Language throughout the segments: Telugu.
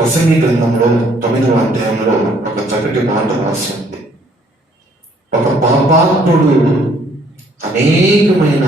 ప్రసంగి గ్రంథంలో తొమ్మిదవ అధ్యాయంలో ఒక చక్కటి మాట రాసి ఉంది ఒక పాపాత్ముడు అనేకమైన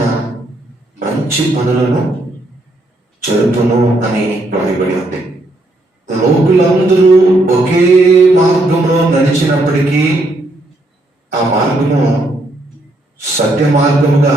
మంచి పనులను జరుపును అని రాయబడి ఉంది. లోకులందరూ ఒకే మార్గంలో నడిచినప్పటికీ ఆ మార్గము సత్య మార్గముగా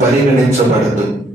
పరిగణించబడదు.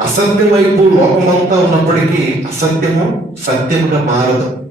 అసత్యమైపు లోకమంతా ఉన్నప్పటికీ అసత్యము సత్యముగా మారదు.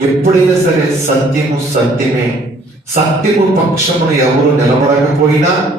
ఎప్పుడైనా సరే సత్యము సత్యమే. సత్యము పక్షమున ఎవరు నిలబడకపోయినా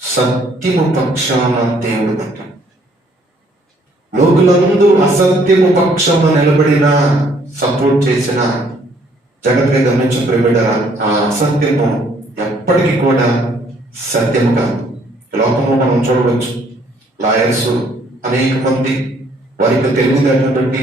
సత్యము పక్షాన దేవుడు పట్ట లోకులందు అసత్యము పక్షమున నిలబడిన సపోర్ట్ చేసిన జగత్గా గమనించిన ప్రేమిడరా ఆ అసత్యము ఎప్పటికీ కూడా సత్యము కాదు. లోకము మనం చూడవచ్చు. లాయర్స్ అనేక మంది వారి యొక్క తెలివితేటను బట్టి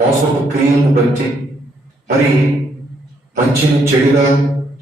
మోసపు క్రియలను బట్టి మరి మంచిని చెడుగా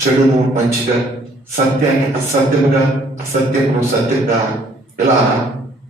చెడును మంచిగా సత్యాన్ని అసత్యముగా అసత్యమును సత్యంగా ఇలా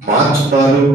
మార్చుతారు.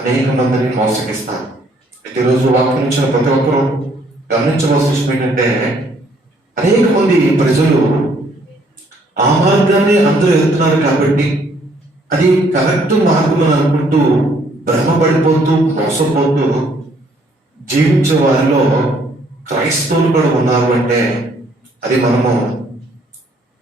అనేక మందిని మోసగిస్తారు. అయితే ఈరోజు వాక్యం ఇచ్చిన ప్రతి ఒక్కరూ గమనించవలసిన విషయం ఏంటంటే అనేక మంది ప్రజలు ఆ మార్గాన్ని అందరూ వెళ్తున్నారు కాబట్టి అది కరెక్ట్ మార్గం అని అనుకుంటూ భ్రమపడిపోతూ మోసపోతూ జీవించే వారిలో క్రైస్తవులు కూడా ఉన్నారు అంటే అది మనము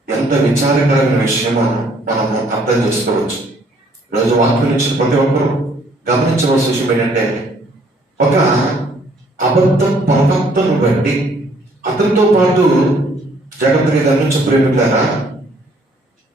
ఎంత విచారకరమైన విషయమో మనము అర్థం చేసుకోవచ్చు. ఈరోజు వాక్యం నుంచి ప్రతి ఒక్కరు గమనించవలసిన విషయం ఏంటంటే ఒక అబద్ధ ప్రవక్తను బట్టి అతనితో పాటు జాగ్రత్తగా గమనించే ప్రేమికులారా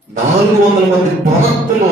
నాలుగు వందల మంది ప్రవక్తలు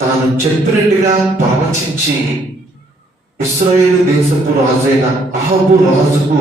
తాను చెప్పినట్టుగా ప్రవచించి ఇస్రాయేల్ దేశపు రాజైన అహబు రాజుకు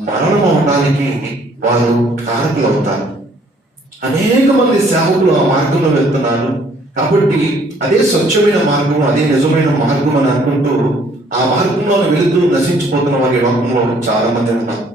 మరణం అవడానికి వారు కారకులు అవుతారు. అనేక మంది సేవకులు ఆ మార్గంలో వెళ్తున్నారు. కాబట్టి అదే స్వచ్ఛమైన మార్గం అదే నిజమైన మార్గం అని అనుకుంటూ ఆ మార్గంలో వెళుతూ నశించిపోతున్న వారి లోకంలో చాలా మంది ఉన్నారు.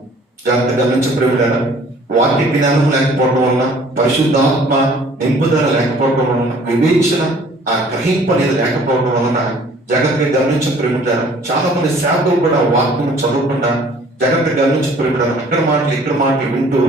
జాగ్రత్త గమనించి ప్రేమిడారా వాక్య జ్ఞానం లేకపోవడం వలన పరిశుద్ధాత్మ నింపుదల లేకపోవడం వలన వివేచన ఆ గ్రహింపు అనేది లేకపోవడం వలన జగత్ని గమనించి ప్రేమిటారు చాలా మంది శాతం కూడా వాక్యం చదవకుండా జగత్ని గమనించి ప్రేమిటారు అక్కడ మాటలు ఇక్కడ మాటలు వింటూ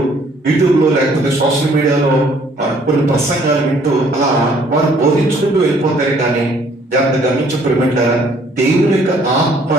యూట్యూబ్లో లేకపోతే సోషల్ మీడియాలో కొన్ని ప్రసంగాలు వింటూ అలా వారు బోధించుకుంటూ వెళ్ళిపోతారు కానీ జాగ్రత్తగా గమనించి ప్రేమిటారు దేవుని యొక్క ఆత్మ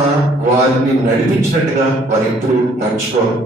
వారిని నడిపించినట్టుగా వారు ఎప్పుడు నడుచుకోరు.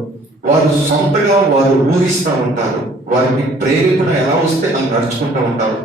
వారు సొంతగా వారు ఊహిస్తూ ఉంటారు. వారికి ప్రేరేపణ ఎలా వస్తే అలా నడుచుకుంటూ ఉంటారు.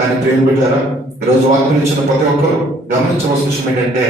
కానీ ప్రేమ బిడ్డారా ఈరోజు వాక్యం ఇచ్చిన ప్రతి ఒక్కరు గమనించవలసిన విషయం ఏంటంటే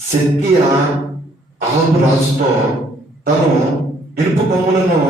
సిద్కియా ఆహు రాజుతో తను ఇనుపు బొమ్మలను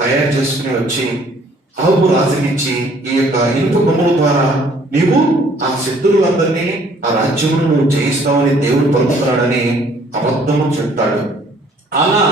తయారు చేసుకుని వచ్చి ఆహు రాజుకిచ్చి ఈ యొక్క ఇనుపు బొమ్మల ద్వారా నీవు ఆ శత్రువులందరినీ ఆ రాజ్యమును నువ్వు జయిస్తావని దేవుడు పలుకుతున్నాడని అబద్ధము చెప్తాడు. అలా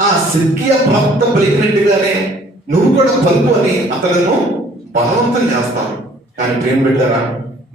ఆ సిద్కియ ప్రవక్త పలికినట్టుగానే నువ్వు కూడా పలుకు అని అతలను బలవంతం చేస్తాను కానీ ప్రేమ పెట్టారా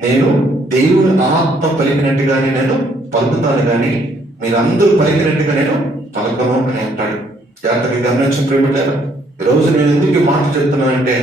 నేను దేవుని ఆత్మ పలికినట్టుగానే నేను పలుకుతాను కానీ మీరందరూ పలికినట్టుగా నేను పలకను అని అంటాడు. జాగ్రత్తగా గమనించిన ప్రేమ పెట్టారా ఈరోజు నేను ఎందుకు మాట మాట చెప్తున్నానంటే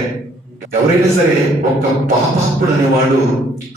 ఎవరైనా సరే ఒక్క పాపాత్ముడు అనేవాడు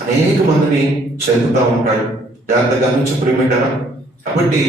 అనేక మందిని చెరుపుతా ఉంటాడు. జాగ్రత్తగా గమనించిన ప్రేమ పెట్టారా కాబట్టి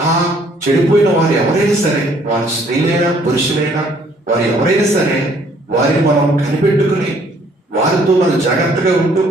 ఆ చెడిపోయిన వారు ఎవరైనా సరే వారి స్త్రీలైనా పురుషులైనా వారు ఎవరైనా సరే వారిని మనం కనిపెట్టుకుని వారితో మనం జాగ్రత్తగా ఉంటూ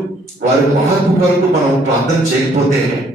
వారి మార్పు కొరకు మనం ప్రార్థన చేయకపోతే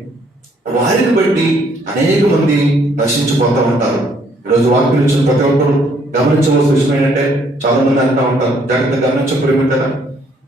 వారిని బట్టి అనేక మంది నశించిపోతూ ఉంటారు. ఈరోజు వాక్యం ఇచ్చిన ప్రతి ఒక్కరు గమనించవలసిన విషయం ఏంటంటే చాలా మంది అంటా ఉంటారు జాగ్రత్త గమనించప్పుడు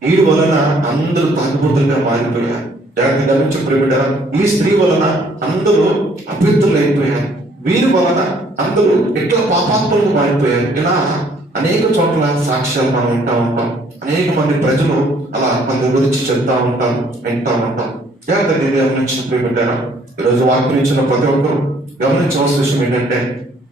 వీడి వలన అందరూ తాగుబోతులుగా మారిపోయారు. జాగ్రత్త గమనించప్పుడు ఈ స్త్రీ వలన అందరూ అభ్యర్థులు అయిపోయారు వీరి వలన అందరూ ఎట్లా పాపాత్మలు మారిపోయారు? ఇలా అనేక చోట్ల సాక్ష్యాలు మనం వింటా ఉంటాం. అనేక మంది ప్రజలు అలా మన గురించి చెప్తా ఉంటాం వింటా ఉంటాం. జాగ్రత్త గమనించిన ప్రియమిటారా ఈరోజు వాక్యం ఇచ్చిన ప్రతి ఒక్కరు గమనించవలసిన విషయం ఏంటంటే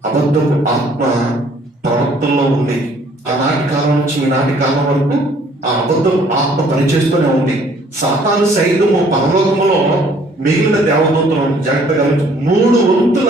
అబద్ధపు ఆత్మ ప్రవర్తనలో ఉంది. ఆనాటి కాలం నుంచి ఈనాటి కాలం వరకు ఆ అబద్ధపు ఆత్మ పనిచేస్తూనే ఉంది. సాతాను సైతము పరలోకములో మిగిలిన దేవదూతలను జాగ్రత్తగా గమనించు. మూడు వంతుల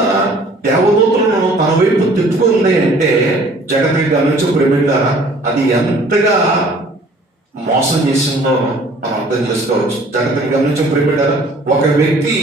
దేవదూతలను తన వైపు తిప్పుకుంది అంటే జగత్తుకి గమనించి ప్రేమిళ్ళ అది ఎంతగా మోసం చేసిందో మనం అర్థం చేసుకోవచ్చు. జాగ్రత్తగా గమనించి ప్రియపెట్టారు ఒక వ్యక్తి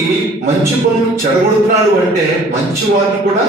మంచి పనులు చెడగొడుతున్నాడు అంటే మంచి వారిని కూడా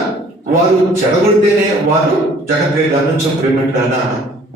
వారు చెడగొడితేనే వారు జాగ్రత్తగా గమనించం ప్రియపెట్టారా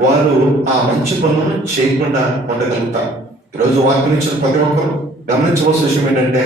వారు ఆ మంచి పనులను చేయకుండా ఉండగలుగుతారు. ఈరోజు వాక్యం ఇచ్చిన ప్రతి ఒక్కరు గమనించవలసిన విషయం ఏంటంటే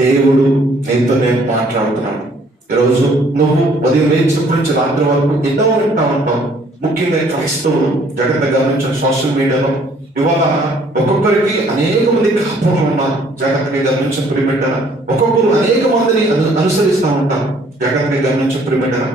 దేవుడు నీతో నేను మాట్లాడుతున్నాడు. ఈరోజు నువ్వు ఉదయం లేచినప్పటి నుంచి రాత్రి వరకు ఎన్నో వింటా ఉంటావు. ముఖ్యంగా క్రైస్తవులు జాగ్రత్త గమనించిన సోషల్ మీడియాలో. ఇవాళ ఒక్కొక్కరికి అనేక మంది కాపులు ఉన్నారు. జాగ్రత్తగా గమనించిన ప్రిమిటర్. ఒక్కొక్కరు అనేక మందిని అనుసరిస్తూ అనుసరిస్తా ఉంటారు. జాగ్రత్తగా గమనించిన ప్రిమిటర్.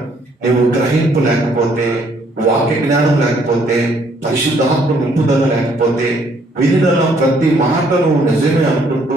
నువ్వు గ్రహింపు లేకపోతే వాక్య జ్ఞానం లేకపోతే పరిశుద్ధాత్మ నింపుదల లేకపోతే వినిదల ప్రతి మాటను నిజమే అనుకుంటూ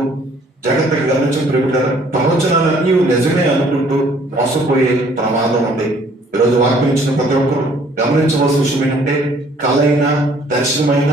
జాగ్రత్తగా గమనించిన ప్రిమిటర్. ప్రవచనాలన్నీ నిజమే అనుకుంటూ మోసపోయే ప్రమాదం ఉంది. ఈరోజు వాక్యం ప్రతి ఒక్కరు గమనించవలసిన విషయం ఏంటంటే కలైన దర్శనమైన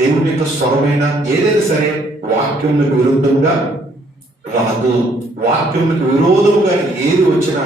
దేవుని యొక్క స్వరమైన ఏదైనా సరే వాక్యములకు విరుద్ధంగా రాదు. వాక్యములకు విరోధంగా ఏది వచ్చినా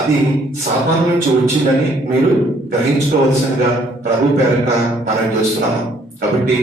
అది సాతాను నుంచి వచ్చిందని మీరు గ్రహించుకోవలసినగా ప్రభు పేరట మనం చేస్తున్నాము కాబట్టి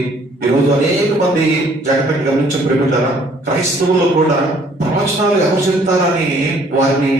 ఈరోజు అనేక మంది జాగ్రత్తగా గమనించిన ప్రేమిటారా క్రైస్తవులు కూడా ప్రవచనాలు ఎవరు చెప్తారని వారిని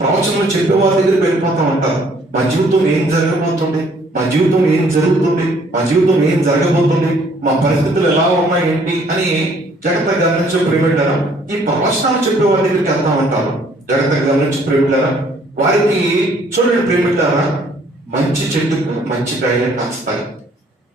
ప్రవచనాలు చెప్పే వారి దగ్గరికి వెళ్ళిపోతా ఉంటారు. మా జీవితం ఏం జరగబోతుంది మా జీవితం ఏం జరుగుతుంది మా జీవితం ఏం జరగబోతుంది మా పరిస్థితులు ఎలా ఉన్నాయి ఏంటి అని జాగ్రత్తగా గమనించే ప్రేమిటారా ఈ ప్రవచనాలు చెప్పే వారి దగ్గరికి వెళ్తా ఉంటారు. గమనించి ప్రేమిటారా వారికి చూడండి ప్రేమిటారా మంచి చెట్టుకు మంచి కాయలే కాస్తాయి.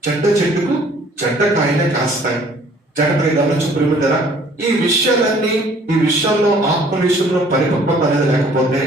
చెడ్డ చెట్టుకు చెడ్డ కాయలే కాస్తాయి. జాగ్రత్తగా గమనించి ప్రేమిటారా ఈ విషయాలన్నీ ఈ విషయాల్లో ఆత్మ విషయంలో పరిపక్వత అనేది లేకపోతే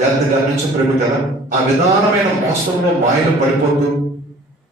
జాగ్రత్తగా గమనించి కదా? ఆ విధానమైన మోసంలో మాయలు పడిపోతూ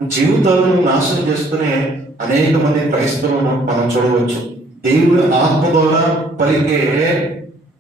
జీవితాలను నాశనం చేస్తూనే అనేక మంది క్రైస్తవులను మనం చూడవచ్చు. దేవుడు ఆత్మ ద్వారా పలికే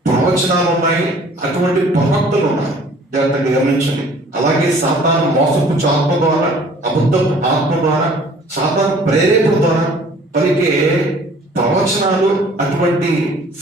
ప్రవచనాలు ఉన్నాయి అటువంటి ప్రవక్తలు ఉన్నాయి జాగ్రత్తగా గమనించండి. అలాగే సాతాను మోసపు ఆత్మ ద్వారా అబద్ధపు ఆత్మ ద్వారా సాతాను ప్రేరేపుల ద్వారా పలికే ప్రవచనాలు అటువంటి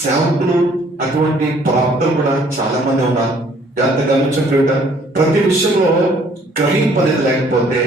సేవకులు అటువంటి ప్రవక్తలు కూడా చాలా మంది ఉన్నారు. జాగ్రత్తగా గమనించండి ప్రతి విషయంలో గ్రహింపు అనేది లేకపోతే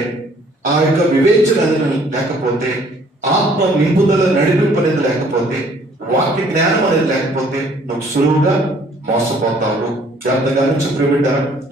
ఆ యొక్క వివేచన అనేది లేకపోతే ఆత్మ నింపుదల నడిపింపు అనేది లేకపోతే వాక్య జ్ఞానం అనేది లేకపోతే నువ్వు సులువుగా మోసపోతావు జాగ్రత్తగా నుంచి బిడ్డ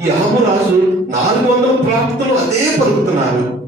ఈ అహము నాలుగు వందల ప్రాప్తులు అదే పలుకుతున్నారు.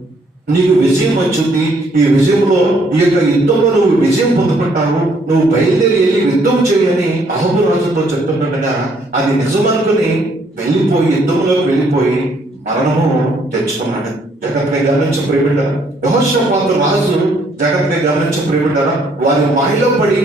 నీకు విజయం వచ్చింది. ఈ విజయంలో ఈ యొక్క యుద్ధంలో నువ్వు విజయం పొందుకుంటావు నువ్వు బయలుదేరి వెళ్ళి యుద్ధం చేయని అహము రాజుతో చెప్తుండగా అది నిజమనుకుని వెళ్ళిపోయి యుద్ధంలోకి వెళ్ళిపోయి మరణము తెచ్చుకున్నాడు. జాగ్రత్తగా గమనించి ప్రేమిట యహోషపాత రాజు జాగ్రత్తగా గమనించి ప్రేమిటారా వారి మాయలో పడి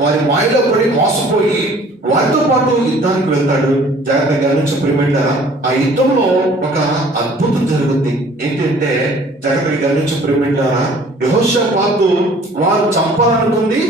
వారి మాయలో పడి మోసపోయి వారితో పాటు యుద్ధానికి వెళ్తాడు. జాగ్రత్తగా గమనించి ప్రేమిటారా ఆ యుద్ధంలో ఒక అద్భుతం జరుగుద్ది. ఏంటంటే జాగ్రత్తగా గమనించి ప్రేమిటారా యహోషపాతు వారు చంపాలనుకుంది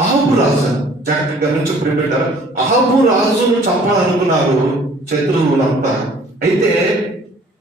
అహబు రాజు. జాగ్రత్తగా గమనించి ప్రేమిటారా అహబు రాజును చంపాలనుకున్నారు శత్రువులంతా. అయితే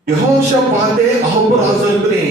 యహోషపాతే అహబు రాజు అనుకుని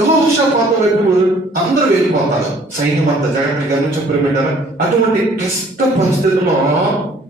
యహోషపాత వైపు అందరూ వెళ్ళిపోతారు. సైన్యం అంతా జాగ్రత్తగా గమనించి పెట్టారు అటువంటి క్లిష్ట పరిస్థితుల్లో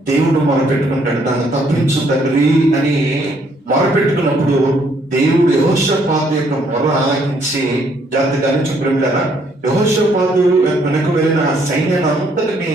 దేవుడు మొరపెట్టుకుంటాడు నన్ను తప్పించు తండ్రి అని మొరపెట్టుకున్నప్పుడు దేవుడు యహోషపాత యొక్క మొర ఆలకించి జాగ్రత్తగా గమనించి ప్రేమిటారా యహోషపాతు వెళ్ళిన సైన్యాన్ని అంతటిని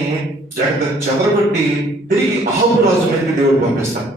జాగ్రత్త చెదరగొట్టి తిరిగి అహబ్బు రాజు మీదకి దేవుడు పంపిస్తాడు.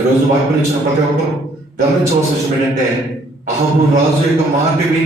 ఈరోజు వాక్యం ఇచ్చిన ప్రతి ఒక్కరు గమనించవలసిన విషయం ఏంటంటే అహబు రాజు యొక్క మాట విని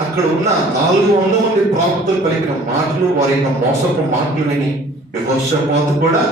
అక్కడ ఉన్న నాలుగు వందల మంది ప్రాప్తులు పలికిన మాటలు వారి యొక్క మోసపు మాటలు విని యెహోషాపాతు కూడా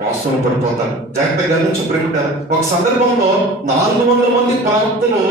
మోసం పడిపోతారు జాగ్రత్తగా గమనించి ప్రేమిటారు ఒక సందర్భంలో నాలుగు వందల మంది ప్రాప్తులు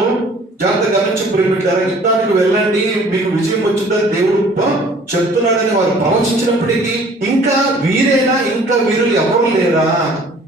జాగ్రత్తగా గమనించి ప్రేమిటారు యుద్ధానికి వెళ్ళండి మీకు విజయం వచ్చిందని దేవుడు చెప్తున్నాడని వారు ప్రవచించినప్పటికీ ఇంకా వీరేనా ఇంకా వీరులు ఎవరు లేరా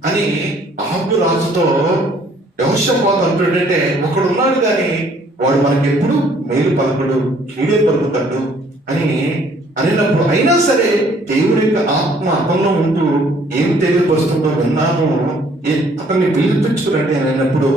అని అహబు రాజుతో యహోషపాతు అంటుంటే ఒకడు ఉన్నాడు కానీ వాడు మనకి ఎప్పుడు మేలు పలకడు కీడే పలుకుతాడు అని అనినప్పుడు అయినా సరే దేవుడి యొక్క ఆత్మ అతనిలో ఉంటూ ఏం తెలియపరుస్తుందో విన్నాను. అతన్ని పిలిపించుకురండి అని అన్నప్పుడు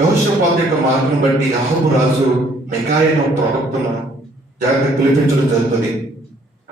యహోషపాతు యొక్క మార్గం బట్టి అహబు రాజు మెకాయన ప్రవక్తను జాగ్రత్త పిలిపించడం జరుగుతుంది.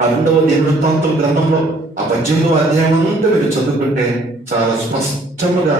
ఆ రెండవ దినవృత్తాంతుల గ్రంథంలో ఆ పద్దెనిమిదవ అధ్యాయం అంతా మీరు చదువుకుంటే చాలా స్పష్టముగా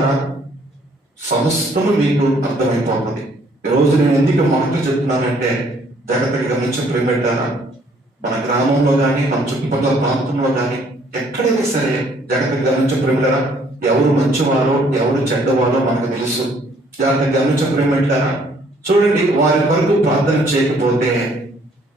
సమస్తము మీకు అర్థమైపోతుంది. ఈరోజు నేను ఎందుకు మాటలు చెప్తున్నానంటే జాగ్రత్తగా గమనించిన ప్రేమెట్టారా మన గ్రామంలో కానీ మన చుట్టుపక్కల ప్రాంతంలో కానీ ఎక్కడైనా సరే జాగ్రత్తగా గమనించిన ప్రేమిటారా ఎవరు మంచివారో ఎవరు చెడ్డవారో మనకు తెలుసు. జాగ్రత్తగా గమనించిన ప్రేమిటారా చూడండి వారి కొరకు ప్రార్థన చేయకపోతే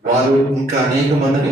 వారు ఇంకా అనేక మందిని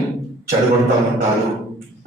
చెడగొడతా ఉంటారు.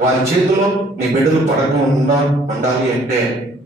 వారి చేతిలో నీ బిడ్డలు పడకుండా ఉండాలి అంటే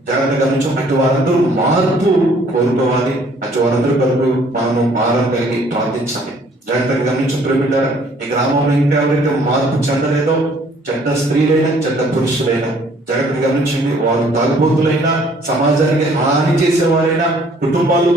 జాగ్రత్తగా గమనించు అటు వారందరూ మార్పు కోరుకోవాలి. అటు వారందరూ కొరకు మనము భారం కలిగి ప్రార్థించాలి. జాగ్రత్తగా గమనించు ప్రేమిట ఈ గ్రామంలో ఇంకా ఎవరైతే మార్పు చెందలేదో చెడ్డ స్త్రీలైనా చెడ్డ పురుషులైనా జాగ్రత్తగా గమనించండి వారు తాగుబోతులైనా సమాజానికి హాని చేసేవారైనా కుటుంబాలు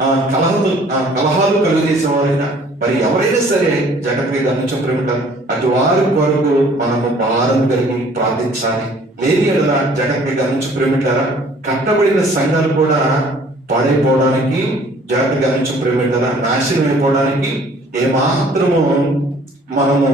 ఆ కలహాలు ఆ కలహాలు కలుగజేసేవారైనా మరి ఎవరైనా సరే జాగ్రత్తగా గమనించం ప్రేమిటారు అటు వారి కొరకు మనము భారం కలిగి ప్రార్థించాలి. లేని ఎడల జాగ్రత్తగా గమనించు ప్రేమిటారా కట్టబడిన సంఘాలు కూడా పాడైపోవడానికి జాగ్రత్తగా గమనించు ప్రేమిటారా నాశనం అయిపోవడానికి ఏమాత్రము మనము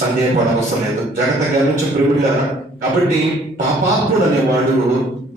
సందేహపడవసరం లేదు. జాగ్రత్తగా గమనించు ప్రేమిటారా కాబట్టి పాపాత్ముడు అనేవాడు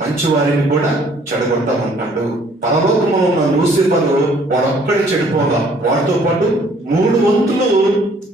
మంచి వారిని కూడా చెడగొడతా ఉంటాడు. పరలోకములో ఉన్న లూసిఫర్ వాడొక్కడే చెడిపోగా. వాడితో పాటు మూడు వంతులు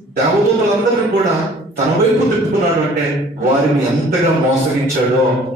దేవదూతలందరినీ కూడా తన వైపు తిప్పుకున్నాడు అంటే వారిని ఎంతగా మోసగించాడో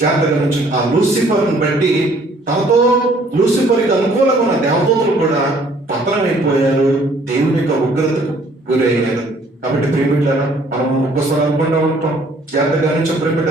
జాగ్రత్తగా నుంచి ఆ లూసిఫర్ని బట్టి తనతో లూసిఫర్కి అనుకూలంగా ఉన్న దేవదూతలు కూడా పతనమైపోయారు. దేవుని యొక్క ఉగ్రతకు గురయ్యారు. కాబట్టి ప్రేమిట్లారా మనం ఒక్కసారి అనుకుంటా ఉంటాం జాగ్రత్తగా నుంచి ప్రేమిట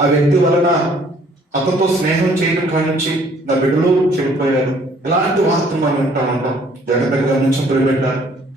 ఆ వ్యక్తి వలన అతనితో స్నేహం చేయడం కానించి నా బిడ్డలు చెడిపోయారు. ఇలాంటి వార్తలు మనం వింటా ఉంటాం. జాగ్రత్తగా నుంచి ప్రేమిట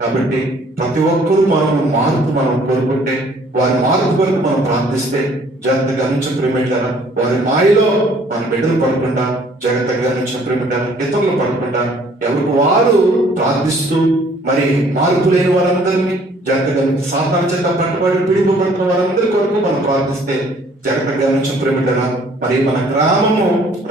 కాబట్టి ప్రతి ఒక్కరూ మనం మార్పు మనం కోరుకుంటే వారి మార్పు కొరకు మనం ప్రార్థిస్తే జాగ్రత్తగా నుంచి ప్రేమిటారా వారి మాయలో మన బిడ్డలు పడకుండా జాగ్రత్తగా నుంచి ప్రేమిటారా ఇతరులు పడకుండా ఎవరికి వారు ప్రార్థిస్తూ మరి మార్పు లేని వారందరినీ జాగ్రత్తగా సాధారణ చేత పట్టుబడి పిడిపడుతున్న వారందరి కొరకు మనం ప్రార్థిస్తే జాగ్రత్తగా నుంచి ప్రేమిటారా మరి మన గ్రామము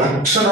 రక్షణ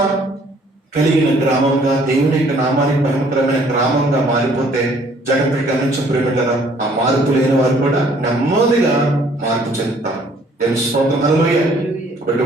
కలిగిన గ్రామంగా దేవుని యొక్క నామానికి భయంకరమైన గ్రామంగా మారిపోతే జాగ్రత్తగా నుంచి కదా ఆ మార్పు లేని వారు కూడా నెమ్మదిగా మార్పు చెందుతారు. దేవుని స్తోత్రం హల్లెలూయా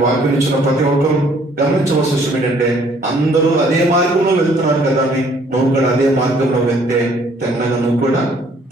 వాక్యం ఇచ్చిన ప్రతి ఒక్కరు గమనించవలసిన విషయం ఏంటంటే అందరూ అదే మార్గంలో వెళ్తున్నారు కదా అని నువ్వు కూడా అదే మార్గంలో వెళ్తే తిన్నగా నువ్వు కూడా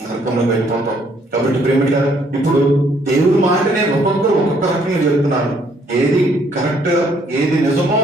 నరకంలో వెళ్ళిపోతావు. కాబట్టి ప్రేమిట్లా ఇప్పుడు దేవుడి మాటనే ఒక్కొక్కరు ఒక్కొక్క రకంగా చెప్తున్నాను ఏది కరెక్ట్ ఏది నిజమో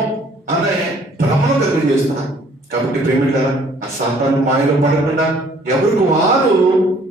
అనే భ్రమను కలిగి చేస్తున్నారు. కాబట్టి ప్రేమిట ఆ సాతాను మాయలో పడకుండా ఎవరికి వారు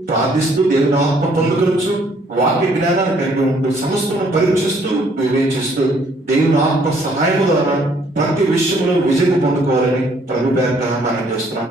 ప్రార్థిస్తూ దేవుని ఆత్మ పొందుకొచ్చు వాక్య జ్ఞానాన్ని కలిగి ఉంటూ సమస్తను పరీక్షిస్తూ వివేచిస్తూ దేవుని ఆత్మ సహాయము ద్వారా ప్రతి విషయంలో విజయం పొందుకోవాలని ప్రభు పేరు మనం చేస్తున్నాం.